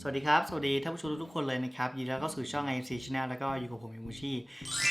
สวัสดีครับ สวัสดีท่านผู้ชมทุกคนเลยนะครับ ยินดีต้อนรับเข้าสู่ช่อง IMC Channel แล้วก็อยู่กับผมมิมูชิ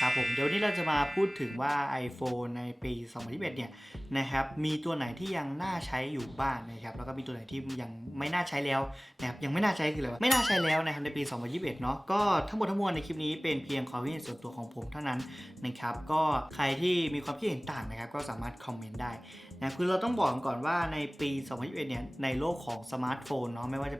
ครับผม เดี๋ยวนนี้เราจะมาพูดถึงว่า iPhone ในปี 2021 เนี่ยนะครับ มีตัวไหนที่ยังน่าใช้อยู่บ้างนะครับ แล้วก็มีตัวไหนที่ยังไม่น่าใช้แล้วนะครับ ยังไม่น่าใช้คืออะไรวะ ไม่น่าใช้แล้วนะครับในปี 2021 เนาะ ก็ทั้งหมดทั้งมวลในคลิปนี้เป็นเพียงความคิดเห็นส่วนตัวของผมเท่านั้นนะครับ ก็ใครที่มีความคิดเห็นต่างนะครับ ก็สามารถคอมเมนต์ได้ นะคือเราต้องบอกก่อนว่าในปี 2021 เนี่ย ในโลกของสมาร์ทโฟนเนาะไม่ว่าจะ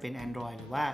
เป็น Android หรือว่า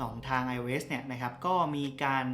ของทาง iOS เนี่ยนะครับก็มีการ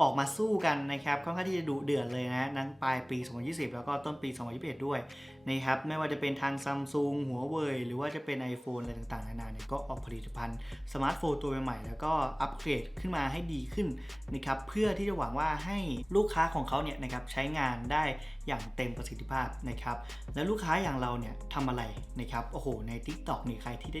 ออกมาสู้กันนะครับค่อนข้างที่จะดุเดือดเลยนะนั้นปลายปี 2020 แล้วก็ต้นปี 2021 ด้วยนะครับไม่ว่าจะเป็นทาง Samsung หัวเว่ยหรือว่าจะเป็น iPhone อะไรต่างๆ นานาเนี่ยก็ออกผลิตภัณฑ์สมาร์ทโฟนตัวใหม่ๆ แล้วก็อัปเกรดขึ้นมาให้ดีขึ้นนะครับเพื่อที่จะหวังว่าให้ลูกค้าของเขาเนี่ยนะครับใช้งานได้อย่างเต็มประสิทธิภาพนะครับแล้วลูกค้าอย่างเราเนี่ยทำอะไรนะครับโอ้โหใน TikTok นี่ใครที่ได้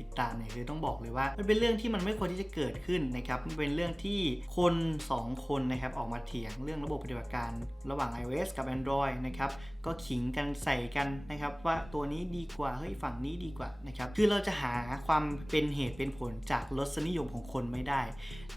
ติดตามเนี่ยคือต้องบอกเลยว่ามันเป็นเรื่องที่มันไม่ควรที่จะเกิดขึ้นนะครับมันเป็นเรื่องที่คน 2 คนนะครับออกมาเถียงเรื่องระบบปฏิบัติการระหว่าง iOS กับ Android นะครับก็ขิงกันใส่กันนะครับว่าตัวนี้ดีกว่าเฮ้ยฝั่งนี้ดีกว่านะครับคือเราจะหาความเป็นเหตุเป็นผลจากรสนิยมของคนไม่ได้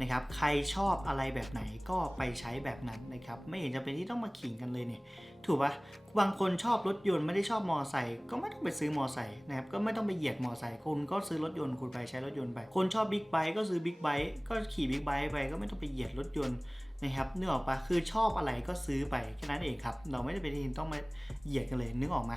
นะครับใครชอบอะไรแบบไหนก็ไปใช้แบบนั้นนะครับไม่เห็นจะเป็นที่ต้องมาขิงกันเลยเนี่ย ถูกปะบางคนชอบรถยนต์ไม่ได้ชอบมอไซค์ก็ไม่ต้องไปซื้อมอไซค์นะครับก็ไม่ต้องไปเหยียดมอไซค์คุณก็ซื้อรถยนต์คุณไปใช้รถยนต์ไป คนชอบบิ๊กไบค์ก็ซื้อบิ๊กไบค์ก็ขี่บิ๊กไบค์ไปก็ไม่ต้องไปเหยียดรถยนต์นะครับนึกออกปะคือชอบอะไรก็ซื้อไปแค่นั้นเองครับ เราไม่ได้เป็นที่ต้องมาเหยียดกันเลยนึกออกไหม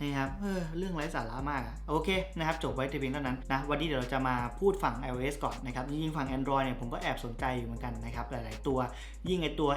นะครับเออเรื่องไร้สาระมากอะโอเคนะครับจบไว้แต่เพียงเท่านั้นนะวันนี้เดี๋ยวเราจะมาพูดฝั่ง iOS ก่อนนะครับจริงฝั่ง Android เนี่ยผมก็แอบสนใจอยู่เหมือนกันนะครับหลาย ๆ ตัวยิ่งไอตัว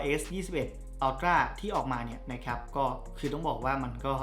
S21 Ultra ที่ออกมาเนี่ยนะครับก็คือต้องบอกว่ามันก็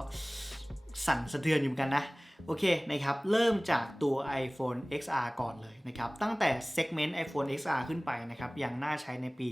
สั่นสะเทือนอยู่เหมือนกันนะ โอเคนะครับ เริ่มจากตัว iPhone XR ก่อนเลยนะครับ ตั้งแต่ segment iPhone XR ขึ้นไปนะครับ ยังน่าใช้ในปี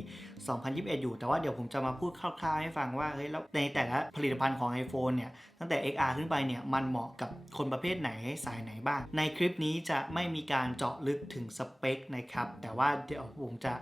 2021 อยู่ แต่ว่าเดี๋ยวผมจะมาพูดคร่าวๆให้ฟังว่า เฮ้ย แล้วในแต่ละผลิตภัณฑ์ของ iPhone เนี่ย ตั้งแต่ XR ขึ้นไปเนี่ย มันเหมาะกับคนประเภทไหนสายไหนบ้าง ในคลิปนี้จะไม่มีการเจาะลึกถึงสเปคนะครับ แต่ว่าเดี๋ยวผมจะ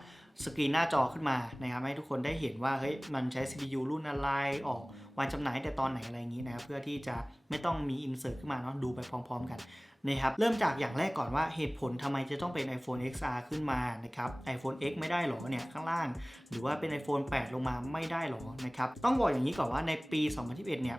สกรีนหน้าจอขึ้นมานะครับให้ทุกคนได้เห็นว่าเฮ้ยมันใช้ CPU รุ่นอะไรออกวันจำหน่ายแต่ตอนไหนอะไรอย่างนี้นะครับเพื่อที่จะไม่ต้องมีอินเสิร์ตขึ้นมาเนาะดูไปพร้อม ๆ กันนะครับเริ่มจากอย่างแรกก่อนว่าเหตุผลทำไมจะต้องเป็น iPhone XR ขึ้นมานะครับ iPhone X ไม่ได้หรอเนี่ยข้างล่าง หรือว่าเป็น iPhone 8 ลงมาไม่ได้หรอนะครับต้องบอกอย่างนี้ก่อนว่าในปี 2021 เนี่ย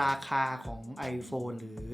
ราคาของ iPhone หรือ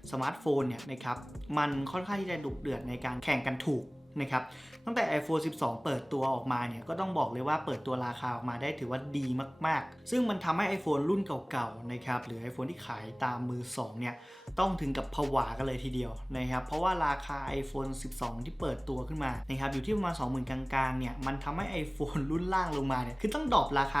สมาร์ทโฟนเนี่ยนะครับมันค่อนข้างที่จะดุเดือดในการแข่งกันถูก นะครับ ตั้งแต่ iPhone 12 เปิดตัวออกมาเนี่ย ก็ต้องบอกเลยว่าเปิดตัวราคาออกมาได้ถือว่าดีมาก ๆ ซึ่งมันทำให้ iPhone รุ่นเก่าๆ นะครับ หรือ iPhone ที่ขายตามมือ 2 เนี่ย ต้องถึงกับผวากันเลยทีเดียวนะครับ เพราะว่าราคา iPhone 12 ที่เปิดตัวขึ้นมา นะครับ อยู่ที่ประมาณ 20,000 กลางๆ เนี่ย มันทำให้ iPhone รุ่นล่างลงมาเนี่ย คือต้องดรอปราคา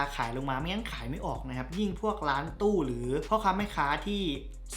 ขายลงมา ไม่งั้นขายไม่ออกนะครับ ยิ่งพวกร้านตู้หรือพ่อค้าแม่ค้าที่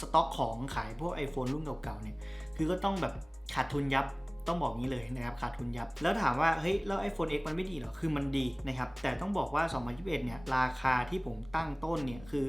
สต็อกของขายพวก iPhone รุ่นเก่าๆ เนี่ย คือก็ต้องแบบขาดทุนยับ ต้องบอกงี้เลยนะครับขาดทุนยับ แล้วถามว่าเฮ้ยแล้ว iPhone X มันไม่ดีหรอ คือมันดีนะครับแต่ต้องบอกว่า 2021 เนี่ยราคาที่ผมตั้งต้นเนี่ยคือ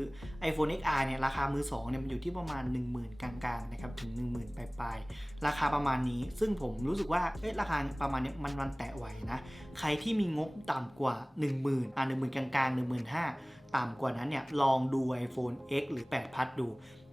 iPhone XR เนี่ยราคามือ2เนี่ยมันอยู่ที่ประมาณ 10,000 กลางๆนะครับถึง 10,000 ปลายๆราคาประมาณนี้ ซึ่งผมรู้สึกว่าเอ้ยราคาประมาณเนี้ยมันมันแตะไหวนะใครที่มีงบต่ำกว่า 10,000อ่า10,000 กลางๆ15,000ต่ำกว่านั้นเนี่ยลองดู iPhone X หรือ8พัดดู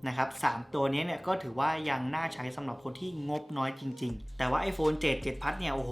นะครับ3ตัวนี้เนี่ยก็ถือว่ายังน่าใช้สำหรับคนที่งบน้อยจริง ๆ แต่ว่า iPhone 7 7พัดเนี่ยโอ้โห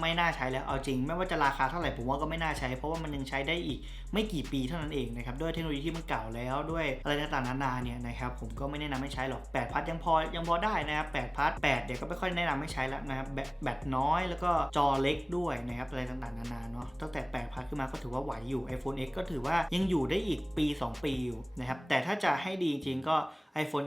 ไม่น่าใช้แล้วเอาจริง ไม่ว่าจะราคาเท่าไหร่ผมว่าก็ไม่น่าใช้ เพราะว่ามันยังใช้ได้อีกไม่กี่ปีเท่านั้นเองนะครับด้วยเทคโนโลยีที่มันเก่าแล้วด้วยอะไรต่างๆนานาเนี่ยนะครับผมก็ไม่แนะนำให้ใช้หรอก8พัดยังพอยังพอได้นะครับ8พัด8เดี๋ยวก็ไม่ค่อยแนะนำให้ใช้แล้วนะครับแบตแบตน้อยแล้วก็จอเล็กด้วยนะครับอะไรต่างๆนานาเนาะตั้งแต่8พัดขึ้นมาก็ถือว่าไหวอยู่ iPhone X ก็ถือว่ายังอยู่ได้อีกปี 2 ปีอยู่นะครับแต่ถ้าจะให้ดีจริงก็ iPhone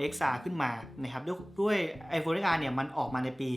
XR ขึ้นมานะครับด้วยด้วย iPhone XR เนี่ยมันออกมาในปี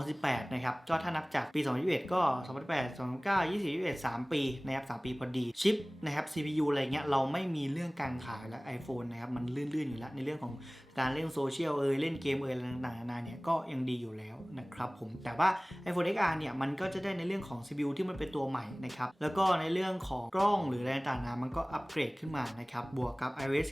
2018 นะครับก็ถ้านับจากปี 2021 ก็ 2018 2019 20 21 3 ปีนะครับ3ปีพอดีชิปนะครับ CPU อะไรเงี้ยเราไม่มีเรื่องการขายแล้ว iPhone นะครับมันลื่นๆอยู่แล้วในเรื่องของการเล่นโซเชียลเอยเล่นเกมเอยอะไรต่างๆนานาเนี่ยก็ยังดีอยู่แล้วนะครับผมแต่ว่า iPhone XR เนี่ยมันก็จะได้ในเรื่องของ CPU ที่มันเป็นตัวใหม่นะครับแล้วก็ในเรื่องของกล้องหรืออะไรต่างๆนะมันก็อัปเกรดขึ้นมานะครับบวกกับ iOS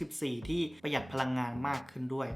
14 ที่ประหยัดพลังงานมากขึ้นด้วย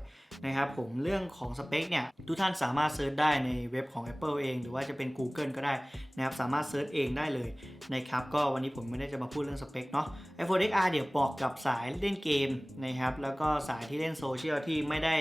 นะครับผมเรื่องของสเปคเนี่ยทุกท่านสามารถเซิร์ชได้ในเว็บของ Apple เอง หรือว่าจะเป็น Google ก็ได้นะครับสามารถเซิร์ชเองได้เลยนะครับก็วันนี้ผมไม่ได้จะมาพูดเรื่องสเปคเนาะ iPhone XR เดี๋ยวบอกกับสายเล่นเกมนะครับแล้วก็สายที่เล่นโซเชียลที่ไม่ได้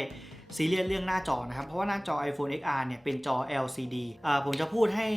ซีเรียสเรื่องหน้าจอนะครับ เพราะว่าหน้าจอ iPhone XR เนี่ยเป็นจอ LCD อ่าผมจะพูดให้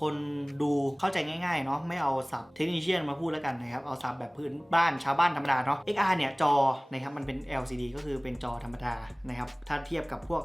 คนดูเข้าใจง่ายๆเนาะไม่เอาศัพท์เทคนิคเชียนมาพูดแล้วกันนะครับ เอาศัพท์แบบพื้นบ้านชาวบ้านธรรมดาเนาะ XR เนี่ยจอนะครับมันเป็น LCD ก็คือเป็นจอธรรมดานะครับถ้าเทียบกับพวก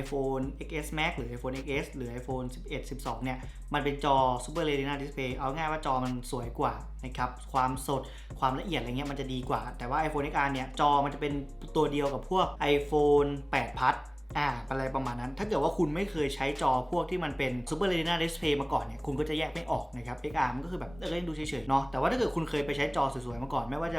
iPhone XS Max หรือ iPhone XS หรือ iPhone 11 12 เนี่ย มันเป็นจอ Super Retina Display เอาง่ายว่าจอมันสวยกว่านะครับ ความสด ความละเอียดอะไรเงี้ยมันจะดีกว่า แต่ว่า iPhone XR เนี่ย จอมันจะเป็นตัวเดียวกับพวก iPhone 8 Plus อ่าอะไรประมาณนั้น ถ้าเกิดว่าคุณไม่เคยใช้จอพวกที่มันเป็น Super Retina Display มาก่อนเนี่ย คุณก็จะแยกไม่ออกนะครับ XR มันก็คือแบบเออเล่นดูเฉยๆเนาะ แต่ว่าถ้าเกิดคุณเคยไปใช้จอสวยๆมาก่อน ไม่ว่าจ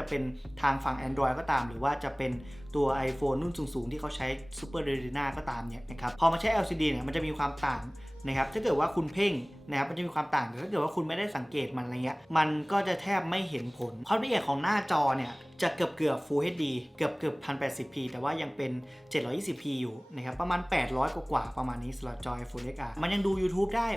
ะเป็นทางฝั่ง Android ก็ตาม หรือว่าจะเป็นตัว iPhone รุ่นสูงๆ ที่เขาใช้ Super Retina ก็ตามเนี่ยนะครับ พอมาใช้ LCD เนี่ย มันจะมีความต่าง นะครับถ้าเกิดว่าคุณเพ่งนะครับมันจะมีความต่างแต่ถ้าเกิดว่าคุณไม่ได้สังเกตมันอะไรเงี้ยมันก็จะแทบไม่เห็นผลความละเอียดของหน้าจอเนี่ยจะเกือบเกือบ Full HD เกือบเกือบ 1080p แต่ว่ายังเป็น 720p อยู่นะครับประมาณ 800 กว่ากว่าประมาณนี้สำหรับจอ iPhone XR มันยังดู YouTube ได้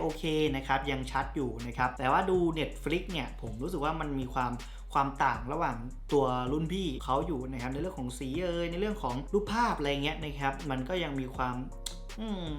โอเคนะครับยังชัดอยู่นะครับแต่ว่าดู Netflix เนี่ยผมรู้สึกว่ามันมีความความต่างระหว่างตัวรุ่นพี่เขาอยู่นะครับในเรื่องของสีเอยในเรื่องของรูปภาพอะไรเงี้ยนะครับมันก็ยังมีความ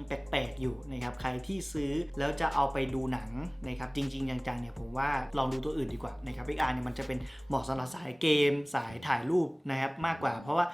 แปลกๆอยู่นะครับใครที่ซื้อแล้วจะเอาไปดูหนังนะครับจริง ๆ จังๆเนี่ยผมว่าลองดูตัวอื่นดีกว่านะครับ XR เนี่ยมันจะเป็นเหมาะสำหรับสายเกม สายถ่ายรูปนะครับมากกว่า เพราะว่า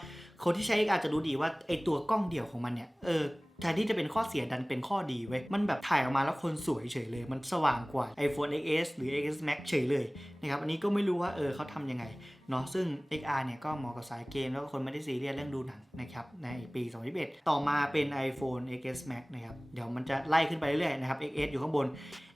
คนที่ใช้ XR จะรู้ดีว่าไอตัวกล้องเดี่ยวของมันเนี่ยเออแทนที่จะเป็นข้อเสียดันเป็นข้อดีเว้ย มันแบบถ่ายออกมาแล้วคนสวยเฉยเลย มันสว่างกว่า iPhone XS หรือ XS Max เฉยเลยนะครับ อันนี้ก็ไม่รู้ว่าเออเขาทำยังไง เนาะซึ่ง XR เนี่ยก็เหมาะกับสายเกม แล้วก็คนไม่ได้ซีเรียสเรื่องดูหนังนะครับในปี 2021 ต่อมาเป็น iPhone XS Max นะครับเดี๋ยวมันจะไล่ขึ้นไปเรื่อยๆนะครับ XS อยู่ข้างบน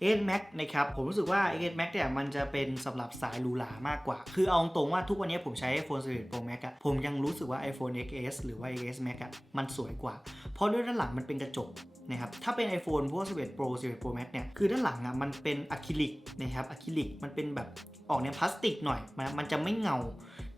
XS Max นะครับผมรู้สึกว่า XS Max เนี่ยมันจะเป็นสำหรับสายหรูหรามากกว่า คือเอาตรงว่าทุกวันนี้ผมใช้ iPhone 11 Pro Max อะผมยังรู้สึกว่า iPhone XS หรือว่า XS Max อะมันสวยกว่า เพราะด้วยด้านหลังมันเป็นกระจกนะครับถ้าเป็น iPhone พวก 11 Pro 11 Pro Max เนี่ยคือด้านหลังอะมันเป็นอะคริลิกนะครับอะคริลิกมันเป็นแบบออกแนวพลาสติกหน่อยนมันจะไม่เงา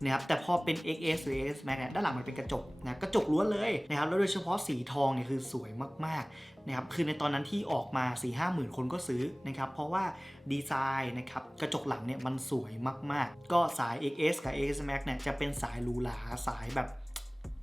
นะครับแต่พอเป็น XS หรือ XS Max เนี่ยด้านหลังมันเป็นกระจกนะกระจกล้วนเลยนะครับแล้วโดยเฉพาะสีทองเนี่ยคือสวยมากๆนะครับคือในตอนนั้นที่ออกมา 4 5หมื่นคนก็ซื้อนะครับเพราะว่าดีไซน์นะครับกระจกหลังเนี่ยมันสวยมากๆ ก็สาย XS กับ XS Max เนี่ยจะเป็นสายลูหราสายแบบ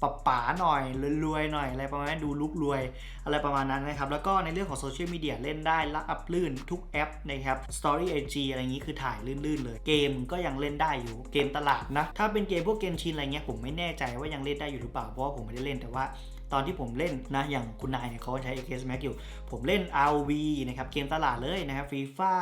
ป๋าป๋าหน่อยรวยๆหน่อยอะไรประมาณนั้นดูลุกรวย อะไรประมาณนั้นนะครับ แล้วก็ในเรื่องของโซเชียลมีเดียเล่นได้ละอัพลื่นทุกแอปนะครับ Story IG อะไรอย่างนี้คือถ่ายลื่นๆเลย เกมก็ยังเล่นได้อยู่เกมตลาดนะ ถ้าเป็นเกมพวกเกมชินอะไรเงี้ยผมไม่แน่ใจว่ายังเล่นได้อยู่หรือเปล่าเพราะว่าผมไม่ได้เล่นแต่ว่าตอนที่ผมเล่นนะอย่างคุณนายเนี่ยเขาใช้ XS Max อยู่ ผมเล่น RV นะครับเกมตลาดเลยนะครับฟีฟ่า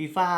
ฟีฟ่า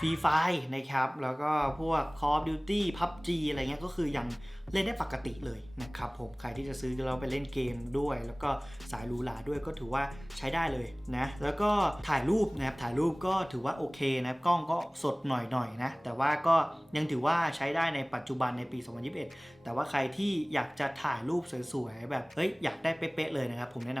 ฟีไฟนะครับ แล้วก็พวก Call of Duty PUBG อะไรเงี้ยก็คือยังเล่นได้ปกติเลยนะครับผม ใครที่จะซื้อเราไปเล่นเกมด้วย แล้วก็สายรูหราด้วยก็ถือว่าใช้ได้เลยนะ แล้วก็ถ่ายรูปนะครับ ถ่ายรูปก็ถือว่าโอเคนะกล้องก็สดหน่อยๆนนะ แต่ว่าก็ยังถือว่าใช้ได้ในปัจจุบันในปี 2021 แต่ว่าใครที่อยากจะถ่ายรูปสวยๆ แบบเฮ้ยอยากได้เป๊ะๆเลยนะครับ ผมแนะน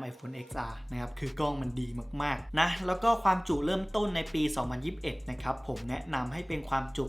ำ iPhone XR นะครับ คือกล้องมันดีมากๆนะ แล้วก็ความจุเริ่มต้นในปี2021 นะครับผมแนะนำให้เป็นความจุ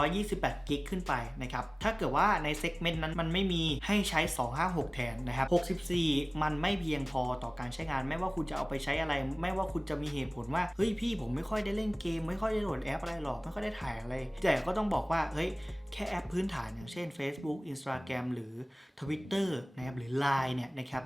128 กิกขึ้นไปนะครับ ถ้าเกิดว่าในเซกเมนต์นั้นมันไม่มีให้ใช้ 256 แทนนะครับ 64 มันไม่เพียงพอต่อการใช้งาน ไม่ว่าคุณจะเอาไปใช้อะไร ไม่ว่าคุณจะมีเหตุผลว่า เฮ้ยพี่ผมไม่ค่อยได้เล่นเกม ไม่ค่อยได้โหลดแอปอะไรหรอก ไม่ค่อยได้ถ่ายอะไร แต่ก็ต้องบอกว่า เฮ้ยแค่แอปพื้นฐานอย่างเช่น Facebook Instagram หรือ Twitter นะครับหรือ Line เนี่ยนะครับ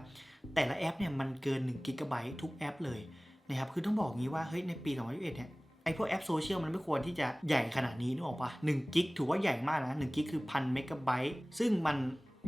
แต่ละแอปเนี่ยมันเกิน1กิกะไบต์ทุกแอปเลยนะครับคือต้องบอกงี้ว่าเฮ้ยในปี 2021เนี่ย อพวกแอปโซเชียลมันไม่ควรที่จะใหญ่ขนาดนี้นึกออกปะ1กิกถือว่าใหญ่มากนะ1กิกคือพันเมกะไบต์ซึ่งมัน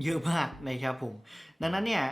เยอะมากนะครับผม ดังนั้นเนี่ย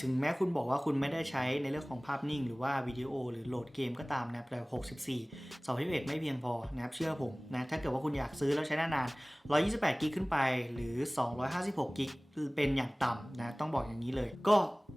ถึงแม้คุณบอกว่าคุณไม่ได้ใช้ในเรื่องของภาพนิ่ง หรือว่าวิดีโอหรือโหลดเกมก็ตามนะครับแต่ 64 211ไม่เพียงพอนะครับเชื่อผมนะถ้าเกิดว่าคุณอยากซื้อแล้วใช้นานๆ128 กิกขึ้นไปหรือ 256 กิก เป็นอย่างต่ำนะต้องบอกอย่างนี้เลย ก็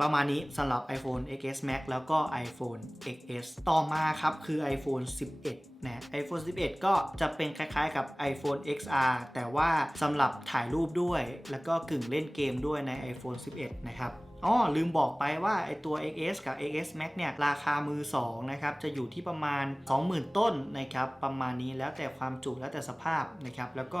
ประมาณนี้สำหรับ iPhone XS Max แล้วก็ iPhone XS ต่อมาครับคือ iPhone 11 นะ iPhone 11 ก็จะเป็นคล้ายๆกับ iPhone XR แต่ว่าสำหรับถ่ายรูปด้วย แล้วก็กึ่งเล่นเกมด้วยใน iPhone 11 นะครับ อ๋อลืมบอกไปว่าไอตัว XS กับ XS Max เนี่ยราคามือ2นะครับจะอยู่ที่ประมาณ 20,000 ต้นนะครับประมาณนี้แล้วแต่ความจุแล้วแต่สภาพนะครับแล้วก็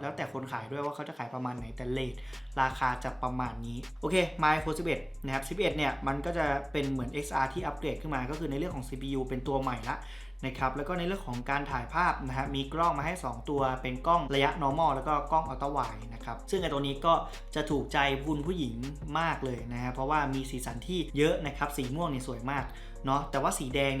แล้วแต่คนขายด้วยว่าเขาจะขายประมาณไหนแต่เลทราคาจะประมาณนี้โอเคมา iPhone 11 นะครับ 11 เนี่ยมันก็จะเป็นเหมือน XR ที่อัปเกรดขึ้นมาก็คือในเรื่องของ CPU เป็นตัวใหม่ละ นะครับแล้วก็ในเรื่องของการถ่ายภาพนะฮะมีกล้องมาให้ 2 ตัวเป็นกล้องระยะ normal แล้วก็กล้อง ultra wide นะครับซึ่งไอตัวนี้ก็จะถูกใจคุณผู้หญิงมากเลยนะฮะเพราะว่ามีสีสันที่เยอะนะครับสีม่วงนี่สวยมาก เนาะแต่ว่าสีแดงเ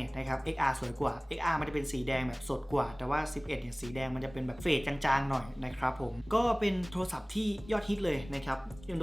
นี่ยนะครับ XR สวยกว่า XR มันจะเป็นสีแดงแบบสดกว่า แต่ว่า 11เนี่ยสีแดงมันจะเป็นแบบเฟดจางๆหน่อยนะครับผมก็เป็นโทรศัพท์ที่ยอดฮิตเลยนะครับ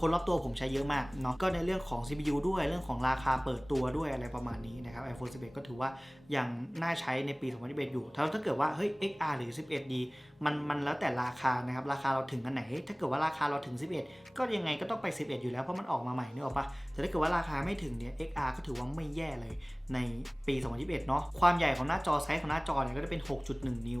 คนรอบตัวผมใช้เยอะมากเนาะก็ในเรื่องของ CPU ด้วยเรื่องของราคาเปิดตัวด้วยอะไรประมาณนี้นะครับ iPhone 11 ก็ถือว่ายังน่าใช้ในปี 2021 อยู่ ถ้าถ้าเกิดว่าเฮ้ย XR หรือ 11ดี มันมันแล้วแต่ราคานะครับ ราคาเราถึงอันไหน ถ้าเกิดว่าราคาเราถึง 11 ก็ยังไงก็ต้องไป 11 อยู่แล้ว เพราะมันออกมาใหม่นึกออปะแต่ถ้าเกิดว่าราคาไม่ถึงเนี่ย XR ก็ถือว่าไม่แย่เลยในปี 2021 เนาะ ความใหญ่ของหน้าจอไซส์ของหน้าจอเนี่ยก็จะเป็น 6.1 นิ้ว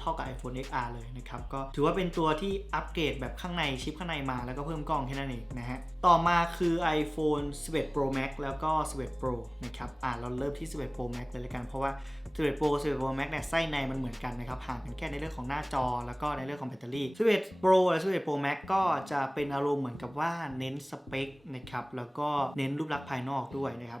เท่ากับ iPhone XR เลยนะครับ ก็ถือว่าเป็นตัวที่อัปเกรดแบบข้างในชิปข้างในมาแล้วก็เพิ่มกล้องแค่นั้นเองนะฮะ ต่อมาคือ iPhone 11 Pro Max แล้วก็ 11 Pro นะครับ อ่าเราเริ่มที่ 11 Pro Max เลยละกัน เพราะว่า 11 Pro 11 Pro Max เนี่ยไส้ในมันเหมือนกันนะครับห่างกันแค่ในเรื่องของหน้าจอ แล้วก็ในเรื่องของแบตเตอรี่ 11 Pro และ 11 Pro Max ก็จะเป็นอารมณ์เหมือนกับว่าเน้นสเปคนะครับแล้วก็เน้นรูปลักษณ์ภายนอกด้วยนะครับ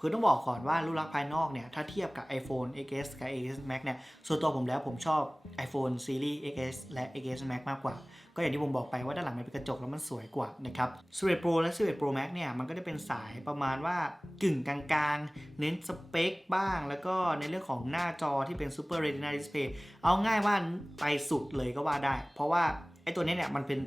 คือต้องบอกก่อนว่ารูปลักษณ์ภายนอกเนี่ยถ้าเทียบกับ iPhone XS กับ XS Max เนี่ยส่วนตัวผมแล้วผมชอบ iPhone Series XS และ XS Max มากกว่า อย่างที่ผมบอกไปว่าด้านหลังมันเป็นกระจกแล้วมันสวยกว่านะครับ11 Pro และ 11 Pro Max เนี่ยมันก็จะเป็นสายประมาณว่ากึ่งกลางๆ เน้นสเปคบ้าง แล้วก็ในเรื่องของหน้าจอที่เป็น Super Retina Display เอาง่ายว่าไปสุดเลยก็ว่าได้ เพราะว่าไอ้ตัวนี้เนี่ยมันเป็น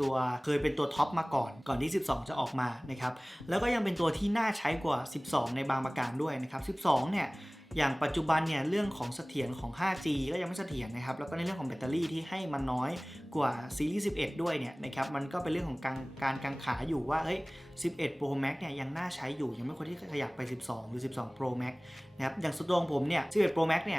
ตัวเคยเป็นตัวท็อปมาก่อนก่อนที่ 12 จะออกมานะครับแล้วก็ยังเป็นตัวที่น่าใช้กว่า 12 ในบางประการด้วยนะครับ12 เนี่ยอย่างปัจจุบันเนี่ยเรื่องของเสถียรของ 5G ก็ยังไม่เสถียรนะครับแล้วก็ในเรื่องของแบตเตอรี่ที่ให้มันน้อย กว่าซีรีส์ 11 ด้วยเนี่ยนะครับมันก็เป็นเรื่องของการการกังขาอยู่ว่าเฮ้ย 11 Pro Max เนี่ยยังน่าใช้อยู่ ยังไม่ควรที่ขยับไป 12 หรือ 12 Pro Max นะครับอย่างสุดตรงผมเนี่ย 11 Pro Max เนี่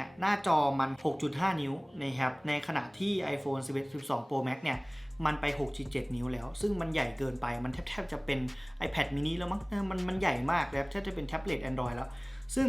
ยหน้าจอมัน 6.5 นิ้วนะครับในขณะที่ iPhone 11 12 Pro Max เนี่ยมันไป 6.7 นิ้วแล้ว ซึ่งมันใหญ่เกินไปมันแทบๆจะเป็น iPad mini แล้วมั้งมันมันใหญ่มากแล้วแทบจะเป็นแท็บเล็ต Android แล้ว ซึ่ง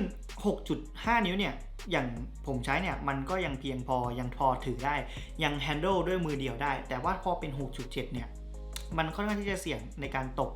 6.5 นิ้วเนี่ย อย่างผมใช้เนี่ย มันก็ยังเพียงพอ ยังพอถือได้ ยัง handle ด้วยมือเดียวได้ แต่ว่าพอเป็น 6.7 เนี่ย มันค่อนข้างที่จะเสี่ยงในการตก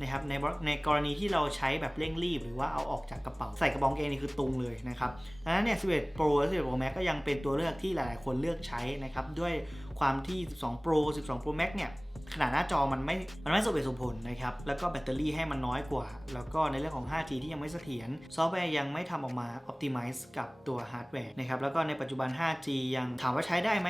นะครับ ในในกรณีที่เราใช้แบบเร่งรีบ หรือว่าเอาออกจากกระเป๋า ใส่กระบอกเองนี่คือตุงเลยนะครับดังนั้นเนี่ย 11 Pro และ 11 Pro Max ก็ยังเป็นตัวเลือกที่หลาย ๆ คนเลือกใช้นะครับ ด้วยความที่ 12 Pro 12 Pro Max เนี่ย ขนาดหน้าจอมันไม่ มันไม่สมเหตุสมผลนะครับ แล้วก็แบตเตอรี่ให้มันน้อยกว่า แล้วก็ในเรื่องของ 5G ที่ยังไม่เสถียร ซอฟต์แวร์ยังไม่ทำออกมา optimize กับตัวฮาร์ดแวร์นะครับ แล้วก็ในปัจจุบัน 5G ยังถามว่าใช้ได้ไหม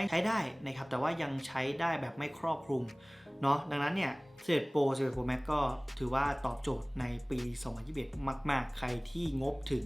ใช้ได้นะครับ แต่ว่ายังใช้ได้แบบไม่ครอบคลุม เนาะดังนั้นเนี่ยเ11 Pro 11 Pro Max ก็ถือว่าตอบโจทย์ในปี 2021 มาก ๆ ใครที่งบถึง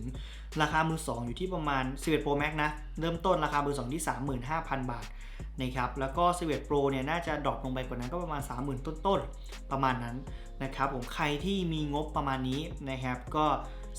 ราคามือ 2 อยู่ที่ประมาณ 11 Pro Max นะ เริ่มต้นราคามือ 2 ที่ 35,000 บาทนะครับแล้วก็ 11 Pro เนี่ยน่าจะดรอปลงไปกว่านั้นก็ประมาณ 30,000 ต้น ๆ ประมาณนั้นนะครับผมใครที่มีงบประมาณนี้นะครับก็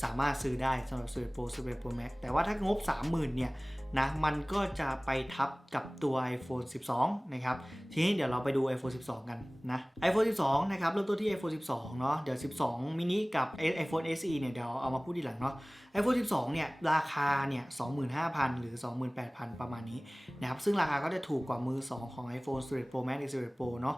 สามารถซื้อได้สำหรับ11 Pro 11 Pro Max แต่ว่าถ้างบ 30,000 เนี่ย นะมันก็จะไปทับกับตัว iPhone 12 นะครับ ทีนี้เดี๋ยวเราไปดู iPhone 12 กันนะ iPhone 12 นะครับ เริ่มต้นที่ iPhone 12 เนาะเดี๋ยว 12 mini กับ iPhone SE เนี่ย เดี๋ยวเอามาพูดทีหลังเนาะ iPhone 12 เนี่ย ราคาเนี่ย 25,000 หรือ 28,000 ประมาณนี้นะครับ ซึ่งราคาก็จะถูกกว่ามือ 2 ของ iPhone 11 Pro Max หรือ11 Pro เนาะ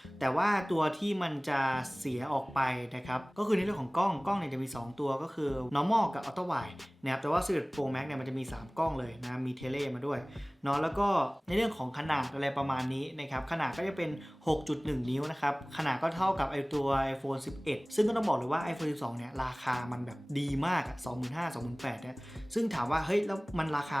แต่ว่าตัวที่มันจะเสียออกไปนะครับ ก็คือในเรื่องของกล้อง กล้องเนี่ยจะมี 2 ตัวก็คือ normal กับ ultra wide นะครับ แต่ว่า11 Pro Max เนี่ยมันจะมี 3 กล้องเลยนะ มีเทเลมาด้วยเนาะแล้วก็ในเรื่องของขนาดอะไรประมาณนี้นะครับขนาดก็จะเป็น 6.1 นิ้วนะครับขนาดก็เท่ากับไอตัว iPhone 11 ซึ่งก็ต้องบอกเลยว่า iPhone 12 เนี่ยราคามันแบบดีมากอะ25,000 28,000เนี่ยซึ่งถามว่าเฮ้ยแล้วมันราคา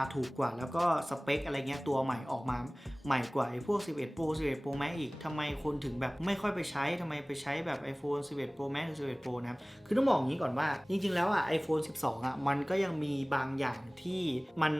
ถูกกว่า แล้วก็สเปคอะไรเงี้ยตัวใหม่ออกมาใหม่กว่าไอพวก 11 Pro 11 Pro Max อีกทำไมคนถึงแบบไม่ค่อยไปใช้ทำไมไปใช้แบบ iPhone 11 Pro Max หรือ11 Pro นะครับคือต้องบอกอย่างนี้ก่อนว่า จริง ๆ แล้วอะ iPhone 12อะมันก็ยังมีบางอย่างที่มัน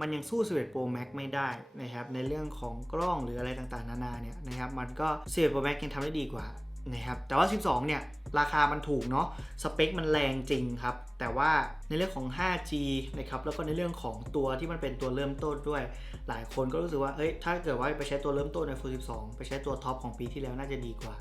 มันยังสู้ 11 Pro Max ไม่ได้นะครับในเรื่องของกล้องหรืออะไรต่างๆ นานาเนี่ยนะครับมันก็11 Pro Max ยังทำได้ดีกว่านะครับแต่ว่า 12 เนี่ย ราคามันถูกเนาะสเปคมันแรงจริงครับ แต่ว่าในเรื่องของ 5G นะครับแล้วก็ในเรื่องของตัวที่มันเป็นตัวเริ่มต้นด้วย หลายคนก็รู้สึกว่าเฮ้ยถ้าเกิดว่าไปใช้ตัวเริ่มต้นใน iPhone 12 ไปใช้ตัวท็อปของปีที่แล้วน่าจะดีกว่า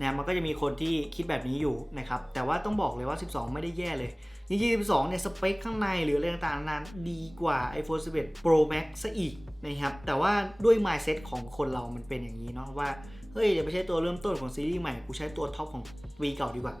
นะมันก็จะมีคนที่คิดแบบนี้อยู่นะครับแต่ว่าต้องบอกเลยว่า 12 ไม่ได้แย่เลย จริงๆ12เนี่ยสเปคข้างในหรืออะไรต่างๆนั้นดีกว่า iPhone 11 Pro Max ซะอีกนะครับ แต่ว่าด้วย mindset ของคนเรามันเป็นอย่างนี้เนาะว่า เฮ้ยอย่าไปใช้ตัวเริ่มต้นของซีรีส์ใหม่ กูใช้ตัวท็อปของปีเก่าดีกว่า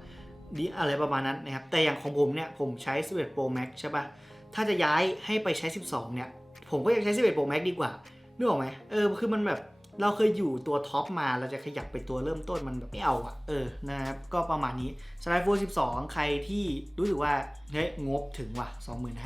ดีอะไรประมาณนั้นนะครับ แต่อย่างของผมเนี่ย ผมใช้ 11 Pro Max ใช่ปะถ้าจะย้ายให้ไปใช้ 12 เนี่ย ผมก็ยังใช้ 11 Pro Max ดีกว่านึกออกไหมเออ คือมันแบบ เราเคยอยู่ตัวท็อปมาเราจะขยับไปตัวเริ่มต้นมันแบบไม่เอาอะเออนะครับก็ประมาณนี้สไลด์โฟ12 ใครที่รู้สึกว่าเฮ้ยงบถึงว่ะ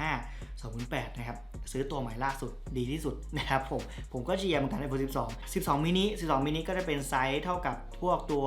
25,000 28,000นะครับ ซื้อตัวใหม่ล่าสุดดีที่สุดนะครับผม ผมก็เชียร์เหมือนกัน iPhone 12 12 mini 12 mini ก็จะเป็นไซส์เท่ากับพวกตัว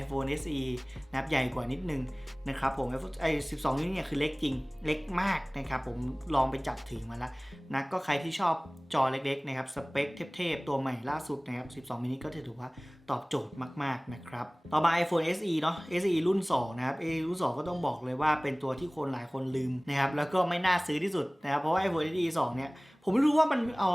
iPhone SE นะครับใหญ่กว่านิดนึงนะครับผมไอ้12 mini เนี่ยคือเล็กจริง เล็กมากนะครับผมลองไปจับถือมาแล้วนะก็ใครที่ชอบจอเล็กๆนะครับสเปคเทพๆตัวใหม่ล่าสุดนะครับ 12 mini ก็ถือว่า ตอบโจทย์มาก ๆ นะครับ ต่อมา iPhone SE เนาะ SE รุ่น 2 นะครับ SE รุ่น 2 ก็ต้องบอกเลยว่าเป็นตัวที่คนหลายคนลืมนะครับ แล้วก็ไม่น่าซื้อที่สุดนะครับ เพราะว่า iPhone SE 2 เนี่ย ผมไม่รู้ว่ามันเอา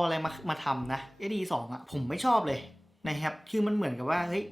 อะไรมามาทำนะ SE 2อะผมไม่ชอบเลยนะครับ คือมันเหมือนกับว่าเฮ้ย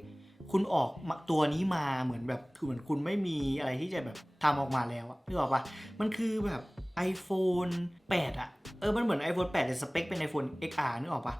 คุณออกตัวนี้มาเหมือนแบบคือเหมือนคุณไม่มีอะไรที่จะแบบทำออกมาแล้วอะนึกออกปะมันคือแบบ iPhone 8อะเออ มันเหมือน iPhone 8 แต่สเปคเป็น iPhone XR นึกออกปะ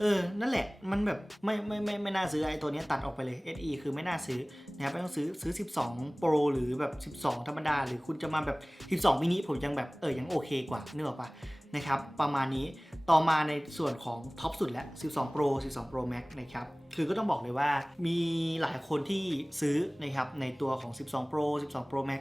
เออ นั่นแหละ มันแบบไม่ไม่ไม่ไม่น่าซื้อไอตัวนี้ตัดออกไปเลย SE คือไม่น่าซื้อนะครับไม่ต้องซื้อซื้อ 12 Pro หรือแบบ 12 ธรรมดา หรือคุณจะมาแบบ 12 มินิผมยังแบบเออยังโอเคกว่านึกออกปะนะครับ ประมาณนี้ต่อมาในส่วนของท็อปสุดแล้ว 12 Pro 12 Pro Max นะครับ คือก็ต้องบอกเลยว่ามีหลายคนที่ซื้อนะครับในตัวของ 12 Pro 12 Pro Max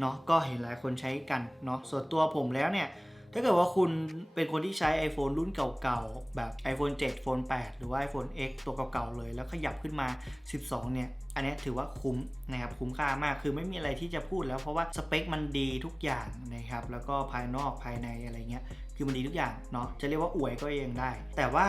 เนาะก็เห็นหลายคนใช้กันเนาะส่วนตัวผมแล้วเนี่ย ถ้าเกิดว่าคุณเป็นคนที่ใช้ iPhone รุ่นเก่าๆ แบบ iPhone 7 Phone 8 หรือว่า iPhone X ตัวเก่าๆ เลย แล้วขยับขึ้นมา 12 เนี่ย อันนี้ถือว่าคุ้มนะครับ คุ้มค่ามาก คือไม่มีอะไรที่จะพูดแล้วเพราะว่าสเปคมันดีทุกอย่างนะครับ แล้วก็ภายนอกภายในอะไรเงี้ย คือมันดีทุกอย่างเนาะจะเรียกว่าอวยก็ยังได้ แต่ว่า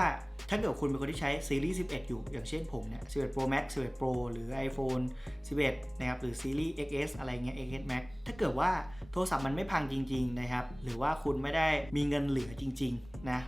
ถ้าเกิดคุณเป็นคนที่ใช้ซีรีส์ 11 อยู่ อย่างเช่นผมเนี่ย 11 Pro Max 11 Pro หรือ iPhone 11 นะครับ หรือซีรีส์ XS อะไรเงี้ย XS Max ถ้าเกิดว่าโทรศัพท์มันไม่พังจริง ๆ นะครับ หรือว่าคุณไม่ได้มีเงินเหลือจริง ๆ นะ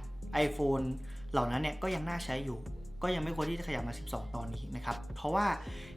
iPhone เหล่านั้นเนี่ยก็ยังน่าใช้อยู่ ก็ยังไม่ควรที่จะขยับมา 12 ตอนนี้นะครับ เพราะว่า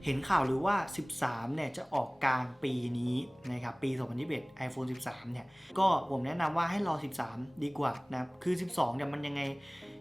เห็นข่าวหรือว่า 13 เนี่ยจะออกกลางปีนี้นะครับ ปี 2021 iPhone 13 เนี่ย ก็ผมแนะนำว่าให้รอ 13 ดีกว่านะ คือ 12 เนี่ยมันยังไง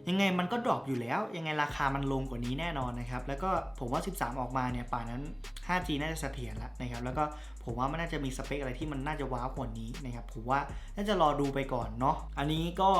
ยังไงมันก็ดรอปอยู่แล้ว ยังไงราคามันลงกว่านี้แน่นอนนะครับ แล้วก็ผมว่า 13 ออกมาเนี่ยป่านนั้น 5G น่าจะเสถียรแล้วนะครับ แล้วก็ ผมว่ามันน่าจะมีสเปคอะไรที่มันน่าจะว้าวกว่านี้นะครับผมว่าน่าจะรอดูไปก่อนเนาะอันนี้ก็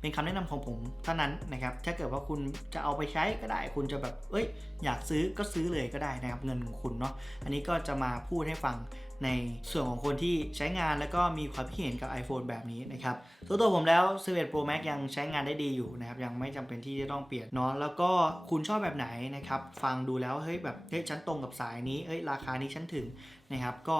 เป็นคำแนะนำของผมเท่านั้นนะครับถ้าเกิดว่าคุณจะเอาไปใช้ก็ได้ คุณจะแบบเอ้ย อยากซื้อก็ซื้อเลยก็ได้นะครับเงินของคุณเนาะอันนี้ก็จะมาพูดให้ฟังในส่วนของคนที่ใช้งานแล้วก็มีความคิดเห็นกับ iPhone แบบนี้นะครับส่วนตัวผมแล้ว 11 Pro Max ยังใช้งานได้ดีอยู่นะครับ ยังไม่จำเป็นที่จะต้องเปลี่ยนเนาะแล้วก็คุณชอบแบบไหนนะครับ ฟังดูแล้ว เฮ้ยแบบเฮ้ยฉันตรงกับสายนี้เฮ้ยราคานี้ฉันถึง นะครับก็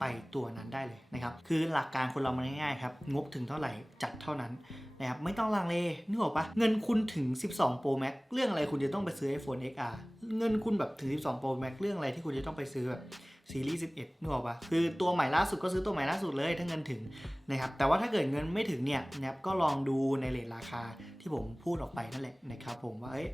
ไปตัวนั้นได้เลยนะครับคือหลักการคนเรามันง่ายๆครับงบถึงเท่าไหร่จัดเท่านั้นนะครับไม่ต้องลังเลนึกออกปะเงินคุณถึง 12 Pro Max เรื่องอะไรคุณจะต้องไปซื้อ iPhone XR เงินคุณแบบถึง 12 Pro Max เรื่องอะไรที่คุณจะต้องไปซื้อแบบ ซีรีส์11นึกออกปะคือตัวใหม่ล่าสุดก็ซื้อตัวใหม่ล่าสุดเลยถ้าเงินถึงนะครับแต่ว่าถ้าเกิดเงินไม่ถึงเนี่ยนะครับก็ลองดูในเลทราคาที่ผมพูดออกไปนั่นแหละนะครับผมว่าเอ้ย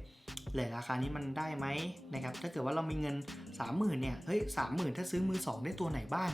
เลทราคานี้มันได้ไหมนะครับถ้าเกิดว่าเรามีเงิน 30,000เนี่ยเฮ้ย30,000ถ้าซื้อมือ 2 ได้ตัวไหนบ้าง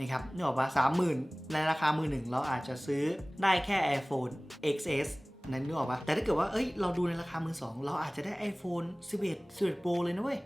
นะครับนึกออกปะ30,000ในราคามือหนึ่งเราอาจจะซื้อได้แค่ iPhone XS นั้นนึกออกปะแต่ถ้าเกิดว่าเอ้ยเราดูในราคามือ2เราอาจจะได้ iPhone 11 11 Pro เลยนะเว้ย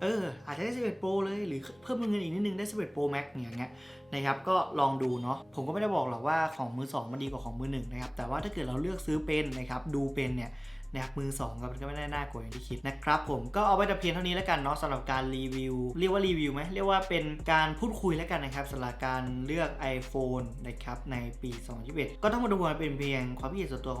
เอออาจจะได้ 11 Pro เลย หรือเพิ่มเงินอีกนิดนึงได้ 11 Pro Max อย่างเงี้ยนะครับก็ลองดูเนาะผมก็ไม่ได้บอกหรอกว่าของมือ 2 มันดีกว่าของมือ1นะครับแต่ว่าถ้าเกิดเราเลือกซื้อเป็นนะครับดูเป็นเนี่ย นะครับมือ2ก็มันก็ไม่ได้น่ากลัวอย่างที่คิดนะครับผมก็เอาไว้แต่เพียงเท่านี้แล้วกันเนาะสำหรับการรีวิว เรียกว่ารีวิวไหมเรียกว่าเป็นการพูดคุยแล้วกันนะครับสำหรับการเลือก iPhone นะครับในปี 2021 ก็ต้องมาดูว่าเป็นเพียงความคิดเห็นส่วนตัวข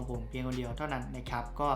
องผมเพียงคนเดียวเท่านั้นนะครับก็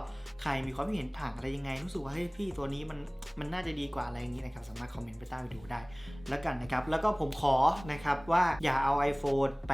ใครมีความคิดเห็นต่างอะไรยังไงรู้สึกว่าเฮ้ยพี่ตัวนี้มันมันน่าจะดีกว่าอะไรอย่างนี้นะครับสามารถคอมเมนต์ไปใต้วิดีโอได้แล้วกันนะครับแล้วก็ผมขอนะครับว่าอย่าเอา iPhone ไป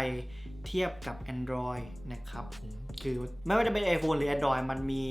เทียบกับ Android นะครับผมคือไม่ว่าจะเป็น iPhone หรือ Android มันมี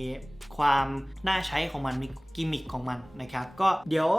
ความน่าใช้ของมันมีกิมมิคของมันนะครับก็เดี๋ยว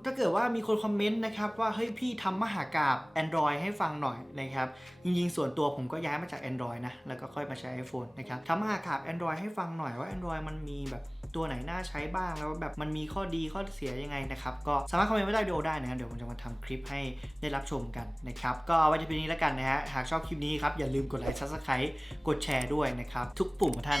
ถ้าเกิดว่ามีคนคอมเมนต์นะครับว่าเฮ้ยพี่ทำมหากราบ Android ให้ฟังหน่อยนะครับจริงๆ ส่วนตัวผมก็ย้ายมาจาก Android นะแล้วก็ค่อยมาใช้ iPhone นะครับทำมหากราบ Android ให้ฟังหน่อยว่า Android มันมีแบบ ตัวไหนน่าใช้บ้างแล้วแบบมันมีข้อดีข้อเสียยังไงนะครับ ก็สามารถคอมเมนต์ไว้ใต้วิดีโอได้นะครับเดี๋ยวผมจะมาทำคลิปให้ได้รับชมกันนะครับ ก็ไว้ที่นี้แล้วกันนะฮะหากชอบคลิปนี้ครับอย่าลืมกดไลค์ซับสไครต์กดแชร์ด้วยนะครับทุกปุ่มของท่าน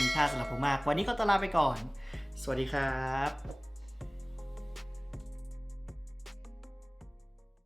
มีค่าสำหรับผมมาก วันนี้ก็ตลาไปก่อน สวัสดีครับ